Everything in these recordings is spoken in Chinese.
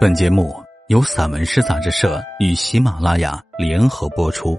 本节目由散文诗杂志社与喜马拉雅联合播出，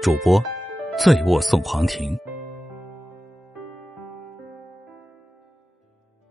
主播醉卧送黄庭。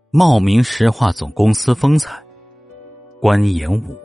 茂名石化总公司风采，关延武，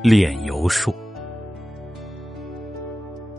炼油术，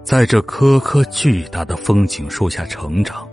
在这棵棵巨大的风景树下成长。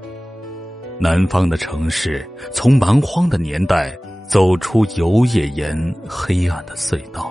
南方的城市从蛮荒的年代。走出油页岩黑暗的隧道，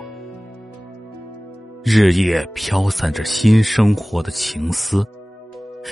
日夜飘散着新生活的情思，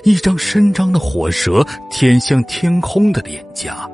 一张伸张的火舌舔向天空的脸颊，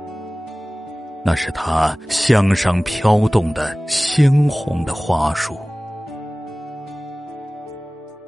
那是他向上飘动的鲜红的花束。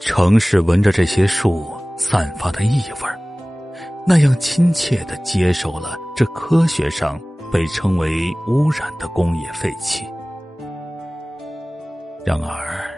城市闻着这些树散发的异味那样亲切的接受了这科学上。被称为污染的工业废气。然而，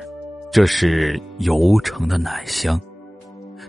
这是油城的奶香，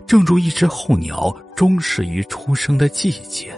正如一只候鸟忠实于出生的季节。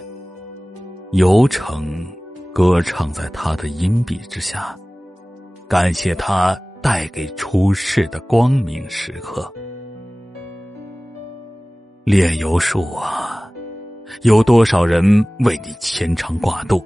油城歌唱在它的荫蔽之下，感谢它带给出世的光明时刻。炼油术啊，有多少人为你牵肠挂肚？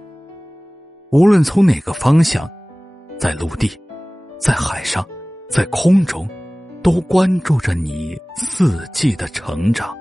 无论从哪个方向，在陆地，在海上，在空中，都关注着你四季的成长。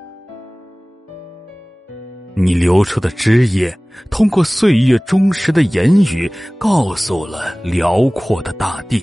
你流出的枝叶，通过岁月忠实的言语，告诉了辽阔的大地，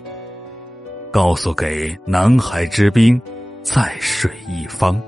告诉给南海之滨，在水一方。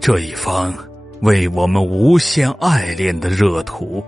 这一方，为我们无限爱恋的热土。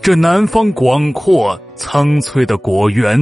这南方广阔苍翠的果园，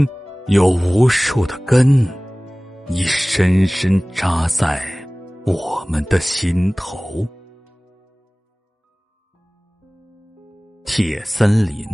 有无数的根，已深深扎在我们的心头。铁森林，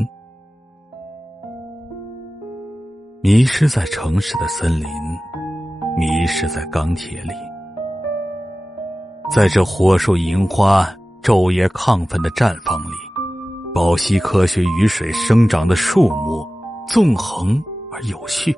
迷失在城市的森林，迷失在钢铁里，在这火树银花昼夜亢奋的绽放里。宝溪科学雨水生长的树木，纵横而有序，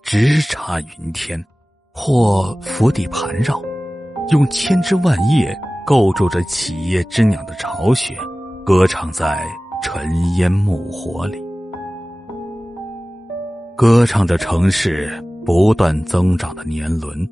直插云天，或伏地盘绕，用千枝万叶构筑着企业之鸟的巢穴，歌唱在尘烟木火里，歌唱着城市不断增长的年轮。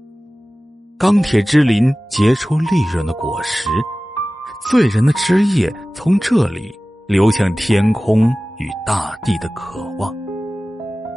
钢铁之林结出利润的果实，醉人的枝叶从这里。流向天空与大地的渴望，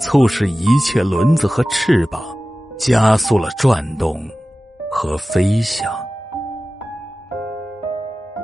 促使一切轮子和翅膀加速了转动和飞翔。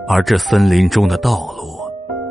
而这森林中的道路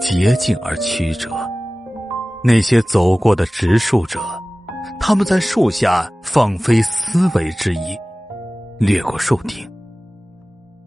洁净而曲折，那些走过的植树者，他们在树下放飞思维之意，掠过树顶，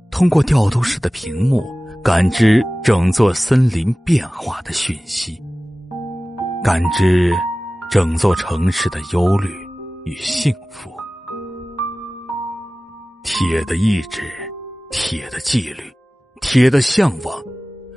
通过调度室的屏幕。感知整座森林变化的讯息，感知整座城市的忧虑与幸福。铁的意志，铁的纪律，铁的向往，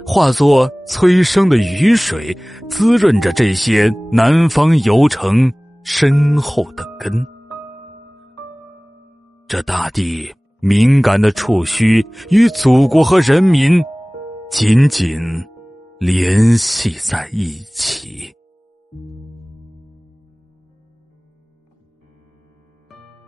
化作催生的雨水，滋润着这些南方油城深厚的根。这大地敏感的触须，与祖国和人民。紧紧联系在一起。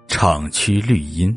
厂区绿荫，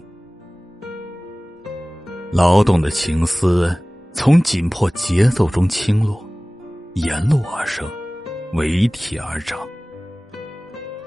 劳动的情思从紧迫节奏中倾落，沿路而生，围体而长，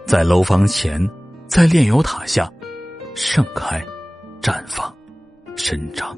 在楼房前，在炼油塔下，盛开，绽放，生长。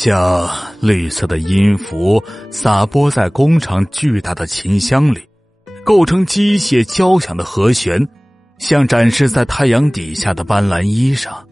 像绿色的音符洒播在工厂巨大的琴箱里，构成机械交响的和弦；像展示在太阳底下的斑斓衣裳，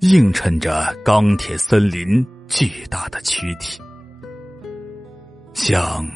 映衬着钢铁森林巨大的躯体；像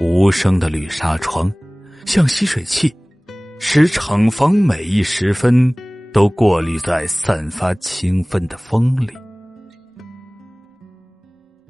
无声的绿纱窗，像吸水器，使厂房每一时分都过滤在散发清芬的风里。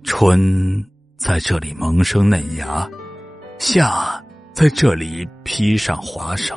春在这里萌生嫩芽，夏在这里披上华裳，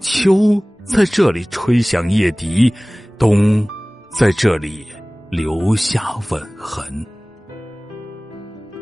秋在这里吹响夜笛，冬在这里留下吻痕。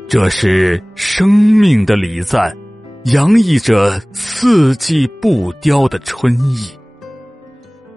这是生命的礼赞，洋溢着四季不凋的春意。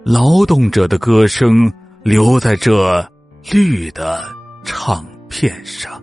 劳动者的歌声留在这绿的唱片上。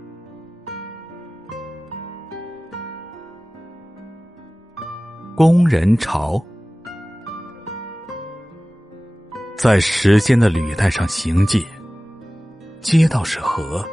工人潮，在时间的履带上行进。街道是河，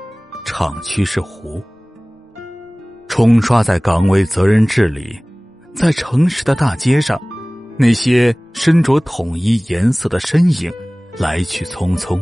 厂区是湖。冲刷在岗位责任制里，在城市的大街上，那些身着统一颜色的身影，来去匆匆，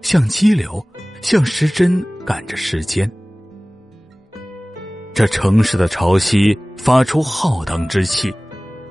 像激流，像时针赶着时间。这城市的潮汐发出浩荡之气，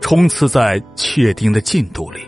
冲刺在确定的进度里，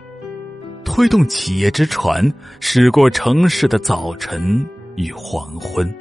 推动企业之船驶过城市的早晨与黄昏。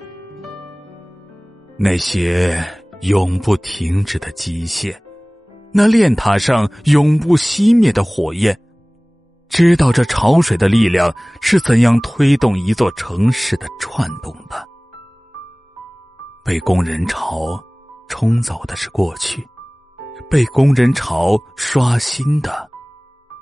那些。永不停止的机械，那炼塔上永不熄灭的火焰，知道这潮水的力量是怎样推动一座城市的转动的。被工人潮冲走的是过去，被工人潮刷新的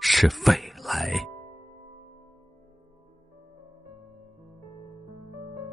是未来。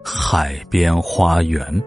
海边花园。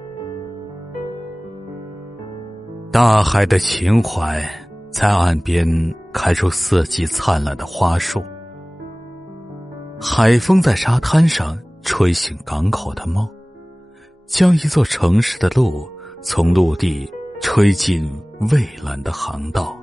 大海的情怀在岸边开出四季灿烂的花树，海风在沙滩上吹醒港口的梦，将一座城市的路从陆地吹进蔚蓝的航道。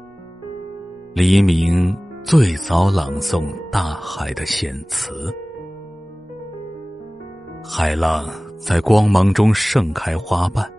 黎明最早朗诵大海的献词，海浪在光芒中盛开花瓣。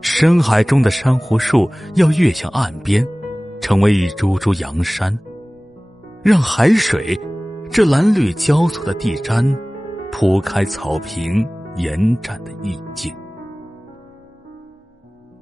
深海中的珊瑚树要跃向岸边，成为一株株洋山，让海水这蓝绿交错的地毡铺开草坪延展的意境。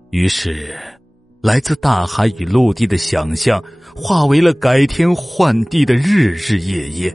于是，来自大海与陆地的想象化为了改天换地的日日夜夜，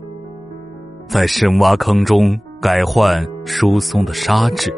在深挖坑中改换疏松的沙质。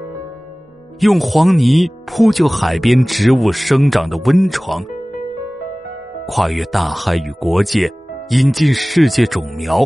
用黄泥铺就海边植物生长的温床，跨越大海与国界，引进世界种苗，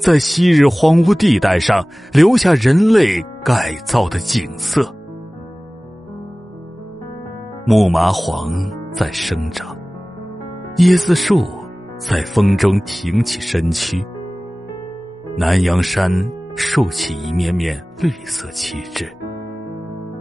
在昔日荒芜地带上留下人类改造的景色。木麻黄在生长，椰子树在风中挺起身躯，南阳山竖起一面面绿色旗帜。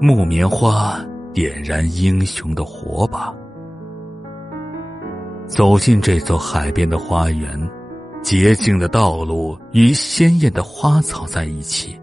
木棉花点燃英雄的火把，走进这座海边的花园，洁净的道路与鲜艳的花草在一起，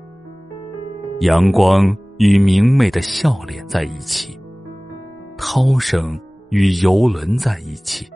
阳光与明媚的笑脸在一起，涛声与游轮在一起，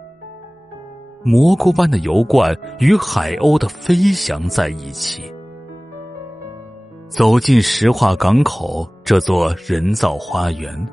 蘑菇般的油罐与海鸥的飞翔在一起。走进石化港口这座人造花园，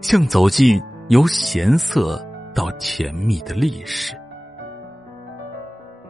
像走进由咸涩到甜蜜的历史。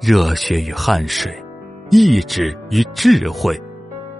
热血与汗水，意志与智慧，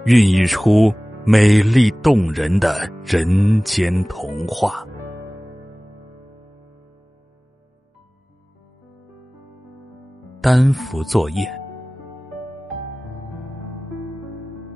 孕育出美丽动人的人间童话。担负作业。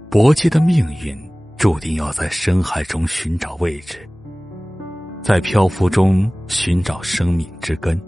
伯杰的命运注定要在深海中寻找位置，在漂浮中寻找生命之根。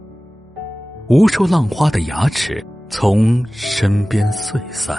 无数浪花的牙齿从身边碎散，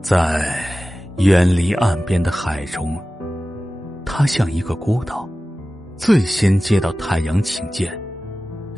在远离岸边的海中，他像一个孤岛，最先接到太阳请见，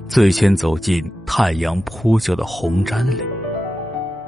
最先走进太阳铺就的红毡里。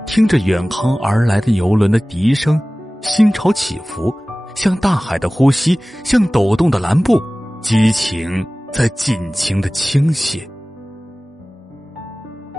听着远航而来的游轮的笛声，心潮起伏，像大海的呼吸，像抖动的蓝布，激情在尽情的倾泻。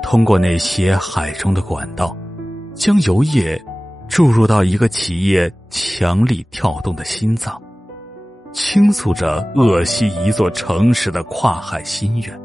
通过那些海中的管道，将油液注入到一个企业强力跳动的心脏，倾诉着鄂西一座城市的跨海心愿。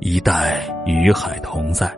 一代与海同在，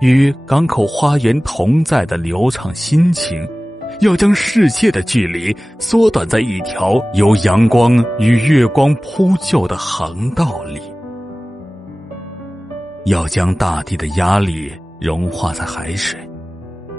与港口花园同在的流畅心情，要将世界的距离缩短在一条由阳光与月光铺就的航道里，要将大地的压力融化在海水，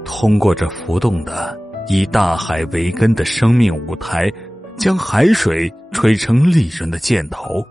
通过这浮动的以大海为根的生命舞台，将海水吹成利刃的箭头，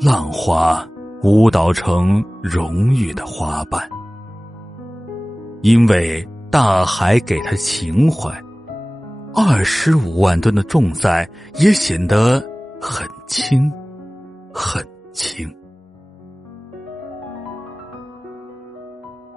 浪花。舞蹈成荣誉的花瓣，因为大海给他情怀，二十五万吨的重载也显得很轻，很轻。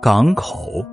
港口，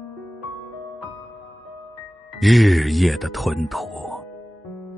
日夜的吞吐，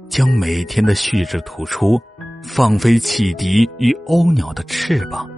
将每天的蓄质吐出，放飞汽笛与鸥鸟的翅膀。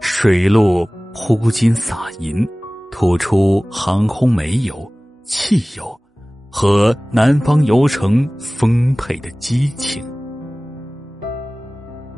水路铺金撒银，吐出航空煤油、汽油和南方油城丰沛的激情，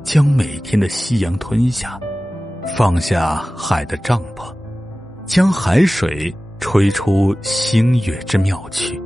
将每天的夕阳吞下，放下海的帐篷，将海水吹出星月之妙趣，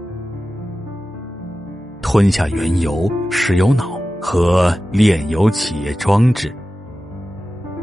吞下原油、石油脑和炼油企业装置。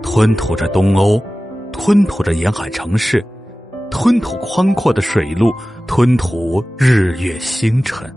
吞吐着东欧，吞吐着沿海城市，吞吐宽阔的水路，吞吐日月星辰。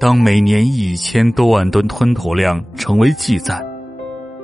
当每年一千多万吨吞吐量成为记载，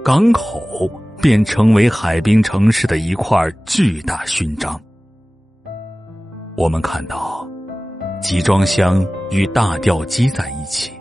港口便成为海滨城市的一块巨大勋章。我们看到，集装箱与大吊机在一起，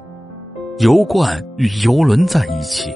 油罐与油轮在一起。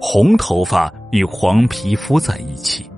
红头发与黄皮肤在一起，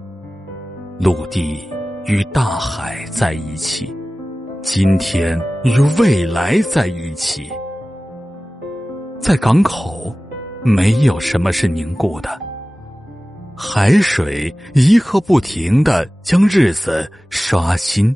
陆地与大海在一起，今天与未来在一起。在港口，没有什么是凝固的，海水一刻不停的将日子刷新、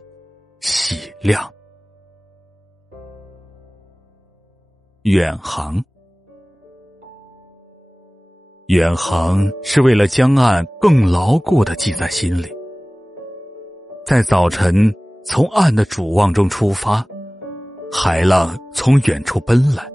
洗亮。远航。远航是为了将岸更牢固的记在心里。在早晨从岸的主望中出发，海浪从远处奔来，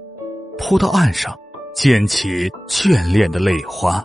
扑到岸上，溅起眷恋的泪花。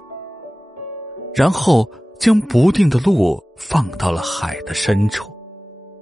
然后将不定的路放到了海的深处，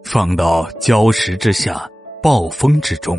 放到礁石之下，暴风之中，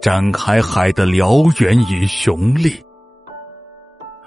展开海的辽远与雄力。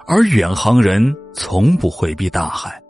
而远航人从不回避大海，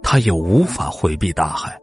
他也无法回避大海，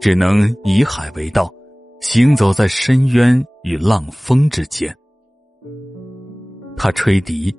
只能以海为道，行走在深渊与浪峰之间。他吹笛、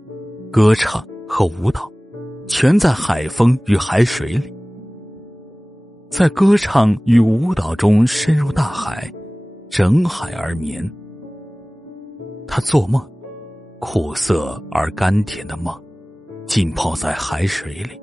歌唱和舞蹈，全在海风与海水里，在歌唱与舞蹈中深入大海，枕海而眠。他做梦，苦涩而甘甜的梦。浸泡在海水里，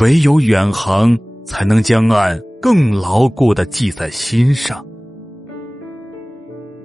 唯有远航才能将岸更牢固的记在心上。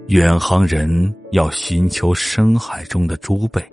远航人要寻求深海中的珠贝，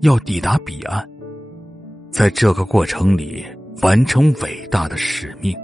要抵达彼岸，在这个过程里完成伟大的使命，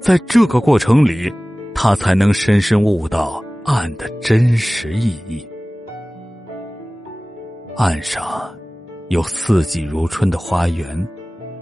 在这个过程里，他才能深深悟到岸的真实意义。岸上。有四季如春的花园，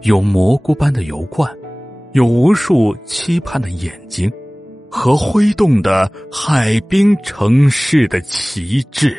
有蘑菇般的油罐，有无数期盼的眼睛，和挥动的海滨城市的旗帜。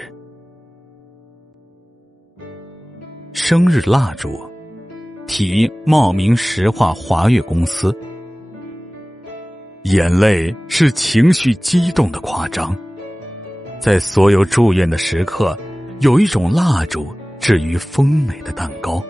生日蜡烛，题茂名石化华悦公司。眼泪是情绪激动的夸张，在所有祝愿的时刻，有一种蜡烛。至于丰美的蛋糕，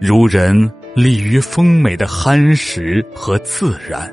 如人立于丰美的憨实和自然，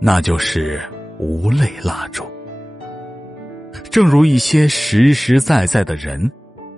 那就是无泪蜡烛。正如一些实实在在的人，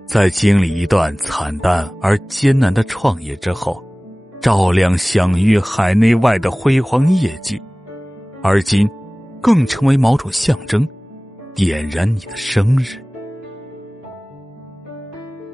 在经历一段惨淡而艰难的创业之后，照亮享誉海内外的辉煌业绩，而今，更成为某种象征，点燃你的生日。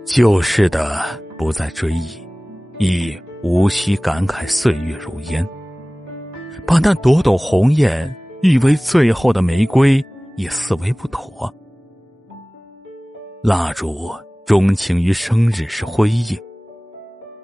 旧事的不再追忆，亦无需感慨岁月如烟。把那朵朵红艳誉为最后的玫瑰，也似为不妥。蜡烛钟情于生日是辉映，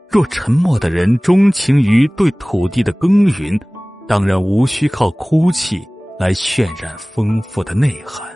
若沉默的人钟情于对土地的耕耘，当然无需靠哭泣来渲染丰富的内涵。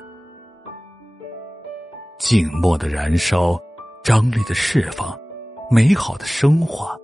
静默的燃烧，张力的释放，美好的升华。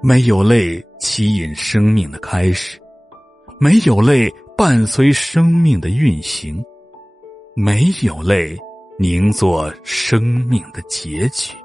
没有泪，吸引生命的开始；没有泪，伴随生命的运行；没有泪，凝作生命的结局。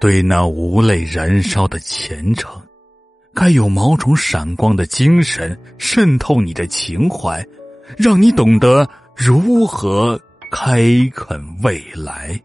对那无泪燃烧的前程，该有某种闪光的精神渗透你的情怀，让你懂得如何开垦未来。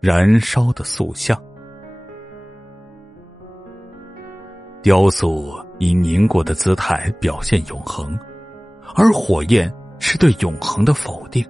燃烧的塑像，雕塑以凝固的姿态表现永恒，而火焰是对永恒的否定。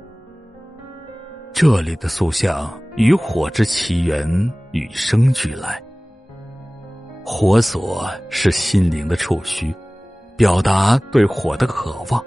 这里的塑像与火之起源与生俱来，火所是心灵的触须，表达对火的渴望。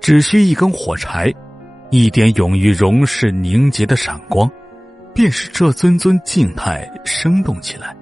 只需一根火柴。一点勇于溶世凝结的闪光，便使这尊尊静态生动起来。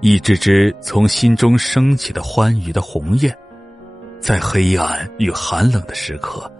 一只只从心中升起的欢愉的红雁，在黑暗与寒冷的时刻，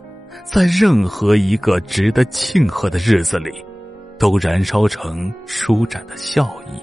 在任何一个值得庆贺的日子里，都燃烧成舒展的笑意。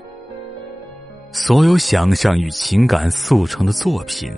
所有想象与情感速成的作品，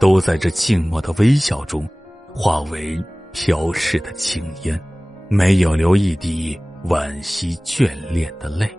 都在这静默的微笑中，化为。飘逝的青烟，没有留一滴惋惜眷恋的泪。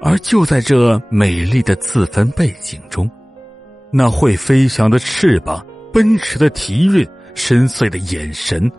而就在这美丽的自焚背景中，那会飞翔的翅膀、奔驰的蹄韵、深邃的眼神，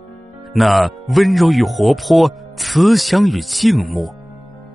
那温柔与活泼、慈祥与静穆、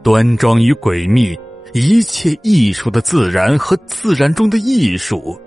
端庄与诡秘，一切艺术的自然和自然中的艺术，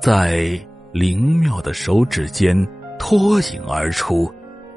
在灵妙的手指间。脱颖而出，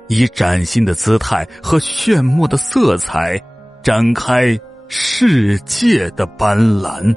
以崭新的姿态和炫目的色彩，展开世界的斑斓。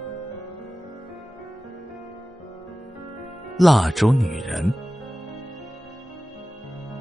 蜡烛女人，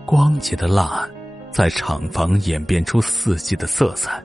光洁的蜡，在厂房演变出四季的色彩。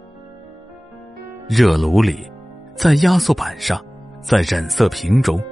热炉里，在压缩板上，在染色瓶中，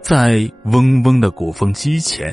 在嗡嗡的鼓风机前。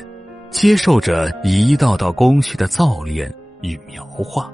接受着一道道工序的造炼与描画，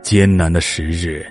艰难的时日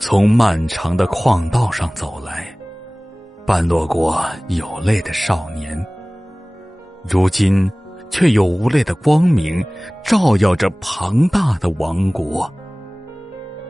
从漫长的矿道上走来，半落过有泪的少年，如今却有无泪的光明照耀着庞大的王国。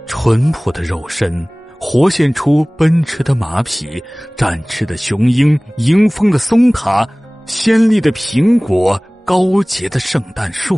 淳朴的肉身活现出奔驰的马匹、展翅的雄鹰、迎风的松塔。鲜丽的苹果，高洁的圣诞树，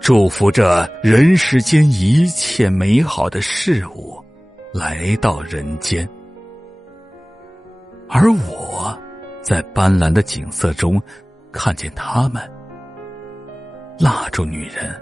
祝福着人世间一切美好的事物来到人间。而我，在斑斓的景色中，看见他们。蜡烛女人，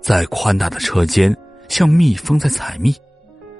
在宽大的车间，像蜜蜂在采蜜，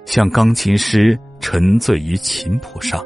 像钢琴师沉醉于琴谱上，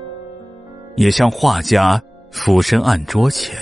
也像画家。俯身案桌前，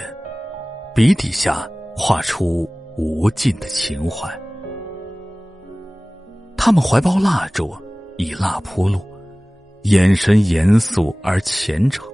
笔底下画出无尽的情怀。他们怀抱蜡烛，以蜡铺路，眼神严肃而虔诚。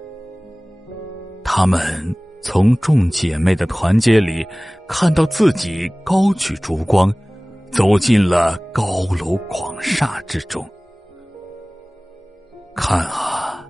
他们从众姐妹的团结里，看到自己高举烛光，走进了高楼广厦之中。看啊，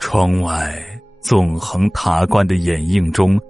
窗外。纵横塔冠的掩映中，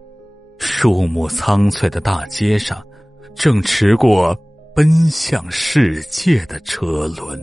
树木苍翠的大街上，正驰过奔向世界的车轮。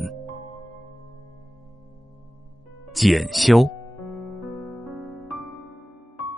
检修，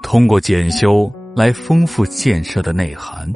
通过检修来丰富建设的内涵，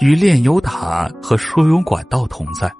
与炼油塔和输油管道同在，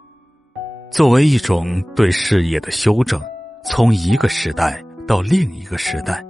作为一种对事业的修正，从一个时代。到另一个时代，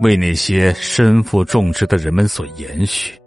为那些身负重职的人们所延续。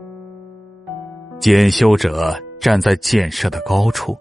检修者站在建设的高处，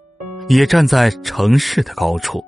也站在城市的高处，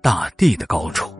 大地的高处，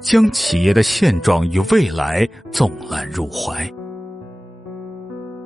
将企业的现状与未来纵览入怀，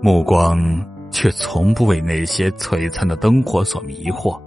目光却从不为那些璀璨的灯火所迷惑。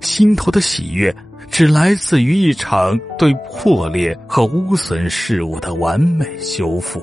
心头的喜悦，只来自于一场对破裂和污损事物的完美修复。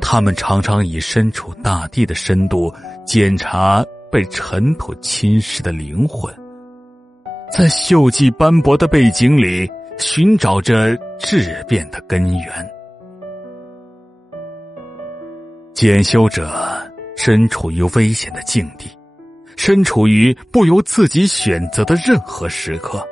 他们常常以身处大地的深度检查被尘土侵蚀的灵魂，在锈迹斑驳的背景里寻找着质变的根源。检修者身处于危险的境地。身处于不由自己选择的任何时刻，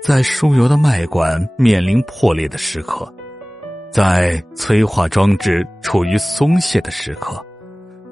在输油的脉管面临破裂的时刻，在催化装置处于松懈的时刻，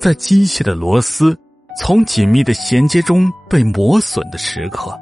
在机械的螺丝从紧密的衔接中被磨损的时刻，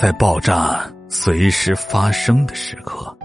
在爆炸随时发生的时刻，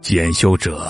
检修者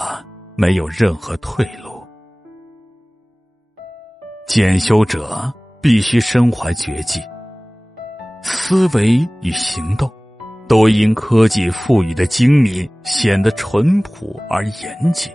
没有任何退路。检修者必须身怀绝技，思维与行动都因科技赋予的精密显得淳朴而严谨，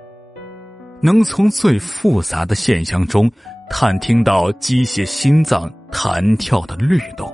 能从最复杂的现象中探听到机械心脏弹跳的律动。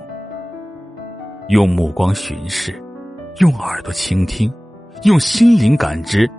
用目光巡视，用耳朵倾听，用心灵感知，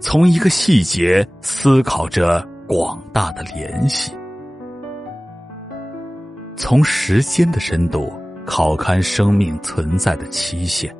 从一个细节思考着广大的联系。从时间的深度考勘生命存在的期限，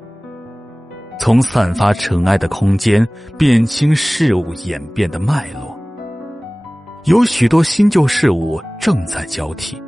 从散发尘埃的空间辨清事物演变的脉络。有许多新旧事物正在交替，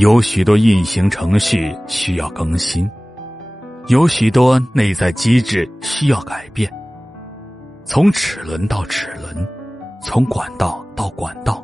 有许多运行程序需要更新，有许多内在机制需要改变。从齿轮到齿轮，从管道到管道，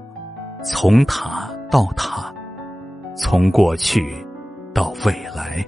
从塔到塔。从过去到未来，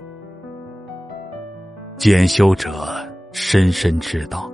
检修者深深知道，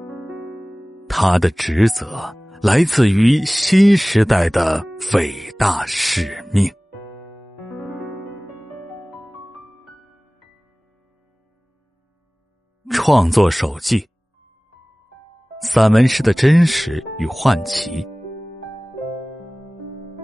他的职责来自于新时代的伟大使命。创作手记：散文诗的真实与幻奇，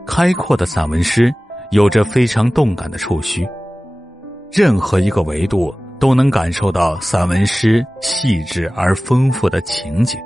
开阔的散文诗。有着非常动感的触须，任何一个维度都能感受到散文诗细致而丰富的情景，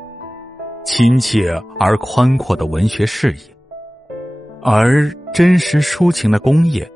亲切而宽阔的文学视野，而真实抒情的工业，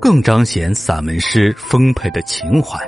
更彰显散文诗丰沛的情怀。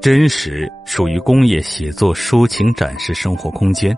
真实属于工业写作抒情展示生活空间，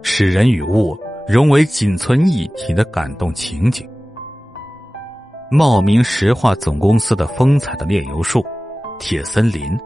使人与物融为仅存一体的感动情景。茂名石化总公司的风采的炼油术、铁森林、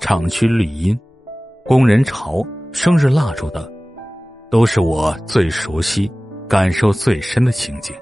厂区绿荫、工人潮、生日蜡烛等，都是我最熟悉、感受最深的情景，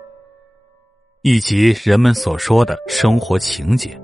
以及人们所说的生活情节。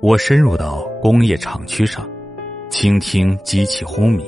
我深入到工业厂区上，倾听机器轰鸣，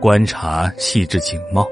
观察细致景貌，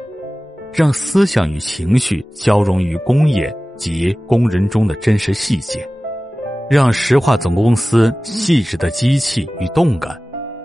让思想与情绪交融于工业。及工人中的真实细节，让石化总公司细致的机器与动感，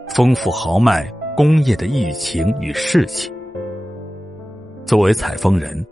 丰富豪迈工业的疫情与士气。作为采风人，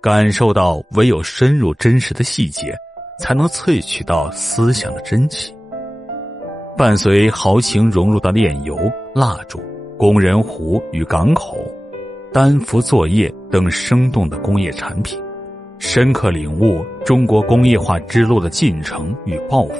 感受到唯有深入真实的细节，才能萃取到思想的真气。伴随豪情融入的炼油、蜡烛、工人湖与港口、单幅作业等生动的工业产品。深刻领悟中国工业化之路的进程与抱负，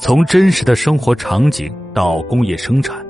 从真实的生活场景到工业生产，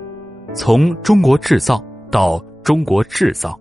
从中国制造到中国制造，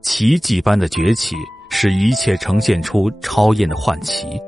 奇迹般的崛起使一切呈现出超验的幻奇，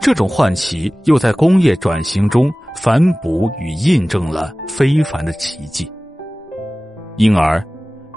这种唤起又在工业转型中反哺与印证了非凡的奇迹，因而。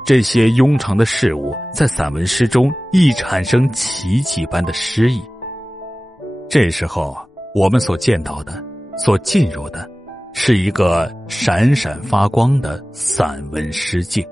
这些庸常的事物在散文诗中亦产生奇迹般的诗意。这时候，我们所见到的、所进入的，是一个闪闪发光的散文诗境。